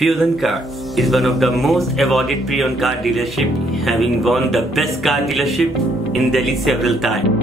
Fusion Cars is one of the most awarded pre-owned car dealership having won the best car dealership in Delhi several times.